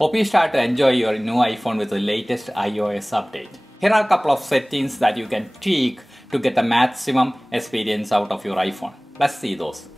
Hope you start to enjoy your new iPhone with the latest iOS update. Here are a couple of settings that you can tweak to get the maximum experience out of your iPhone. Let's see those.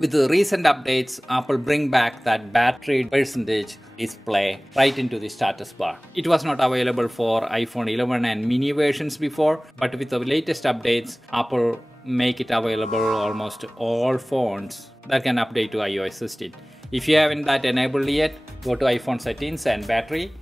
With the recent updates, Apple bring back that battery percentage display right into the status bar. It was not available for iPhone 11 and mini versions before, but with the latest updates, Apple make it available almost all phones that can update to iOS 16. If you haven't that enabled yet, go to iPhone settings and battery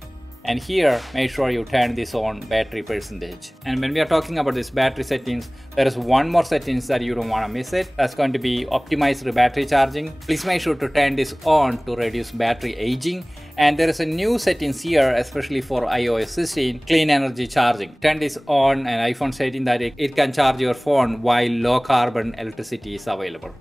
and here make sure you turn this on battery percentage. And when we are talking about this battery settings there is one more settings that you don't want to miss it. That's going to be optimized battery charging. Please make sure to turn this on to reduce battery aging and there is a new settings here especially for iOS 16 clean energy charging. Turn this on an iPhone setting that it, it can charge your phone while low carbon electricity is available.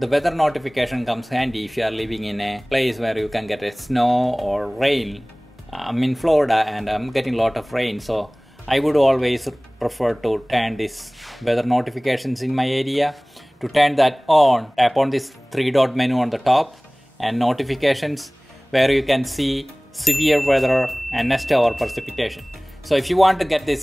The weather notification comes handy if you are living in a place where you can get a snow or rain. I'm in florida and i'm getting a lot of rain so i would always prefer to turn this weather notifications in my area to turn that on tap on this three dot menu on the top and notifications where you can see severe weather and next hour precipitation so if you want to get this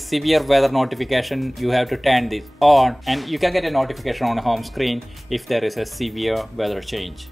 severe weather notification, you have to turn this on and you can get a notification on home screen if there is a severe weather change.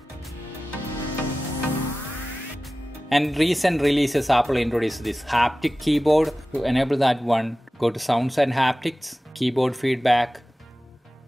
And recent releases, Apple introduced this haptic keyboard. To enable that one, go to Sounds and Haptics, Keyboard Feedback,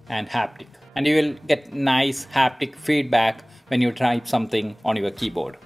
and Haptic. And you will get nice haptic feedback when you type something on your keyboard.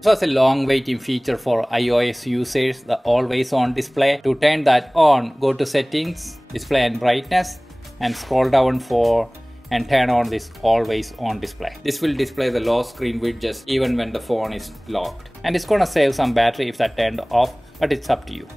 This was a long waiting feature for iOS users, the always on display. To turn that on, go to settings, display and brightness and scroll down for and turn on this always on display. This will display the lock screen widgets even when the phone is locked. And it's gonna save some battery if that turned off, but it's up to you.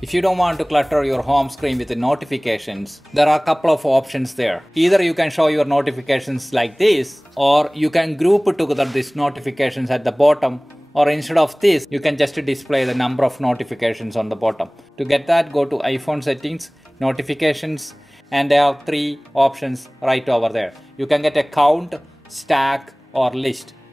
If you don't want to clutter your home screen with notifications, there are a couple of options there. Either you can show your notifications like this, or you can group together these notifications at the bottom, or instead of this, you can just display the number of notifications on the bottom. To get that, go to iPhone settings, notifications, and they have three options right over there. You can get a count, stack, or list.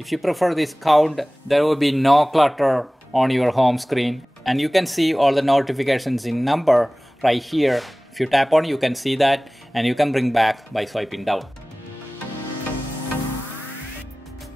If you prefer this count, there will be no clutter on your home screen and you can see all the notifications in number right here. If you tap on you can see that and you can bring back by swiping down.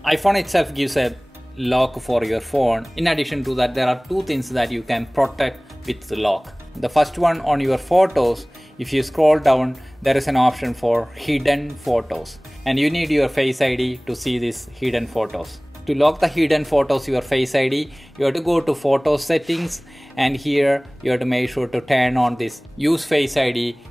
iphone itself gives a lock for your phone. In addition to that there are two things that you can protect with the lock. The first one on your photos if you scroll down there is an option for hidden photos. And you need your face id to see these hidden photos to lock the hidden photos your face id you have to go to photo settings and here you have to make sure to turn on this use face id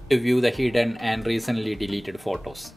to view the hidden and recently deleted photos.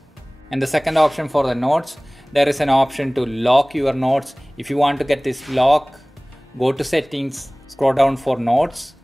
And the second option for the notes there is an option to lock your notes. If you want to get this lock go to settings scroll down for notes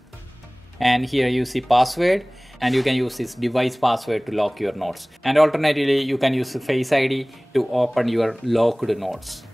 and here you see password and you can use this device password to lock your notes. And alternatively you can use face id to open your locked notes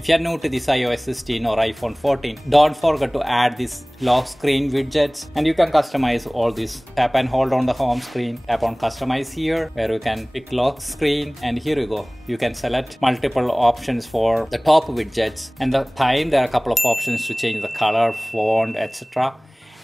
If you're new to this iOS 16 or iPhone 14, don't forget to add these lock screen widgets and you can customize all this. Tap and hold on the home screen, tap on customize here where you can pick lock screen and here you go. You can select multiple options for the top widgets and the time there are a couple of options to change the color, font, etc.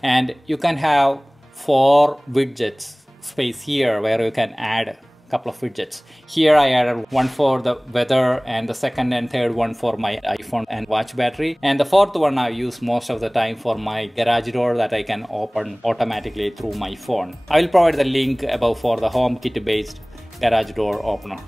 And you can have four widgets space here where you can add couple of widgets. Here I added one for the weather and the second and third one for my iPhone and watch battery. And the fourth one I use most of the time for my garage door that I can open automatically through my phone. I will provide the link above for the HomeKit based garage door opener.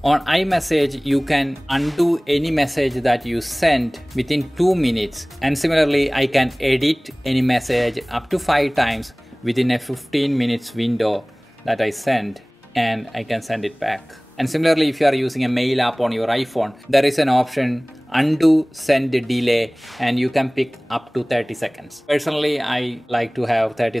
On iMessage, you can undo any message that you sent within 2 minutes. And similarly, I can edit any message up to 5 times within a 15 minutes window that I send and I can send it back. And similarly, if you are using a mail app on your iPhone, there is an option undo send delay and you can pick up to 30 seconds. Personally, I like to have 30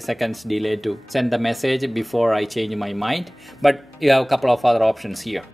seconds delay to send the message before I change my mind, but you have a couple of other options here.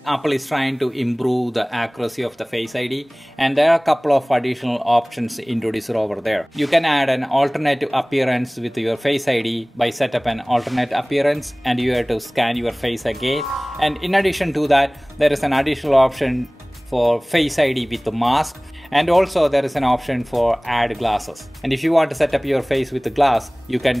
Apple is trying to improve the accuracy of the Face ID and there are a couple of additional options introduced over there. You can add an alternate appearance with your Face ID by set up an alternate appearance and you have to scan your face again. And in addition to that, there is an additional option for Face ID with the mask and also there is an option for add glasses. And if you want to set up your face with the glass you can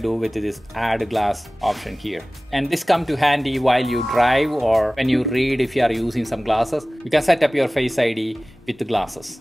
do with this add glass option here. And this come to handy while you drive or when you read if you are using some glasses. You can set up your face id with the glasses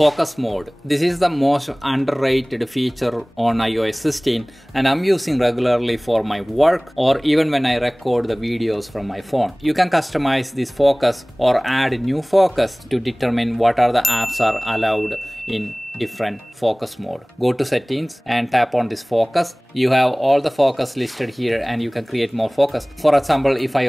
focus mode. This is the most underrated feature on iOS 16 and I'm using regularly for my work or even when I record the videos from my phone. You can customize this focus or add new focus to determine what are the apps are allowed in different focus mode. Go to settings and tap on this focus. You have all the focus listed here and you can create more focus. For example, if I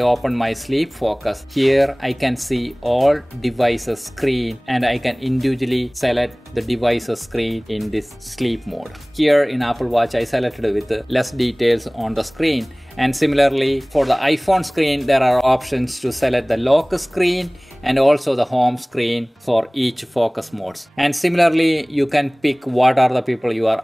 open my sleep focus, here I can see all devices screen and I can individually select the devices screen in this sleep mode. Here in Apple Watch, I selected with less details on the screen. And similarly for the iPhone screen there are options to select the lock screen and also the home screen for each focus modes. And similarly you can pick what are the people you are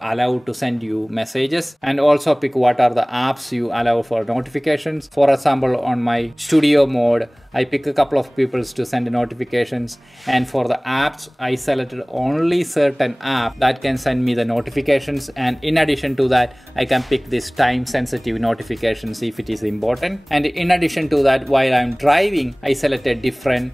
allowed to send you messages and also pick what are the apps you allow for notifications. For example on my studio mode I pick a couple of people to send notifications. And for the apps I selected only certain app that can send me the notifications. And in addition to that I can pick this time sensitive notifications if it is important. And in addition to that while I'm driving I selected different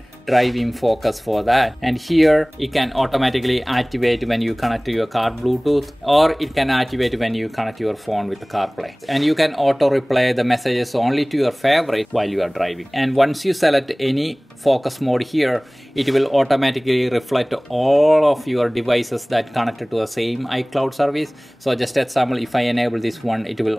driving focus for that. And here it can automatically activate when you connect to your car bluetooth or it can activate when you connect your phone with the carplay. And you can auto replay the messages only to your favorite while you are driving. And once you select any focus mode here it will automatically reflect all of your devices that connected to the same iCloud service. So just example if I enable this one it will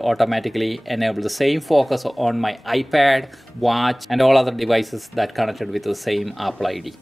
automatically enable the same focus on my iPad watch and all other devices that connected with the same Apple ID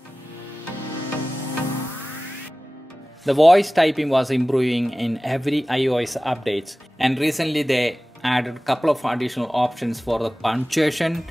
the voice typing was improving in every iOS updates and recently they added a couple of additional options for the punctuation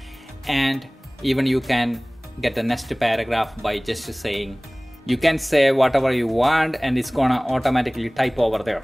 and even you can get the next paragraph by just saying you can say whatever you want and it's gonna automatically type over there.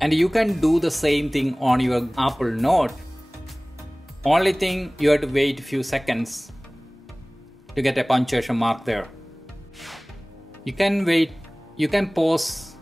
And you can do the same thing on your apple note. Only thing you have to wait a few seconds to get a punctuation mark there. You can wait you can pause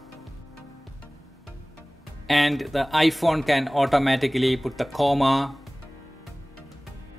and the iPhone can automatically put the comma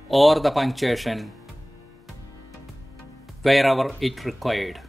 or the punctuation wherever it required.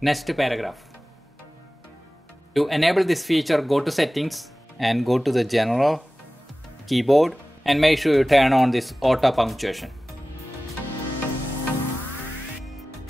Next paragraph. To enable this feature, go to settings and go to the general keyboard and make sure you turn on this auto punctuation.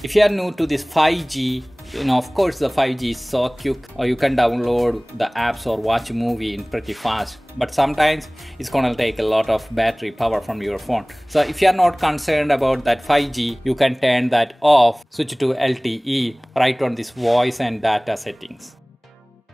If you are new to this 5G you know of course the 5g is so quick or you can download the apps or watch a movie in pretty fast but sometimes it's gonna take a lot of battery power from your phone. So if you are not concerned about that 5g you can turn that off switch to lte right on this voice and data settings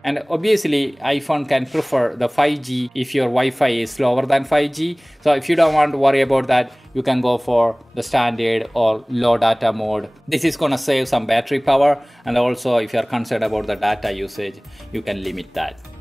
and obviously iphone can prefer the 5g if your wi-fi is slower than 5g so if you don't want to worry about that you can go for the standard or low data mode. This is going to save some battery power. And also if you are concerned about the data usage you can limit that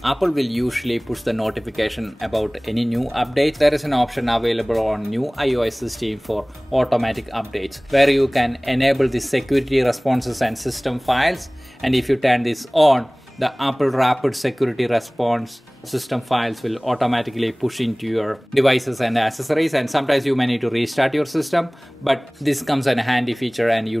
Apple will usually push the notification about any new updates. There is an option available on new iOS 16 for automatic updates where you can enable the security responses and system files and if you turn this on the Apple Rapid Security Response system files will automatically push into your devices and accessories and sometimes you may need to restart your system but this comes in a handy feature and you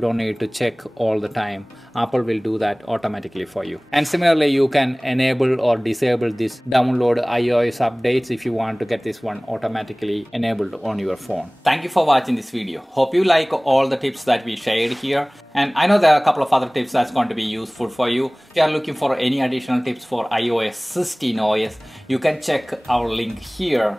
don't need to check all the time. Apple will do that automatically for you. And similarly you can enable or disable this download ios updates if you want to get this one automatically enabled on your phone. Thank you for watching this video. Hope you like all the tips that we shared here. And i know there are a couple of other tips that's going to be useful for you. If you are looking for any additional tips for ios 16 os you can check our link here.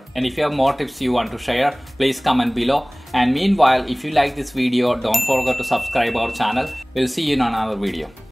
And if you have more tips you want to share please comment below. And meanwhile if you like this video don't forget to subscribe our channel. We'll see you in another video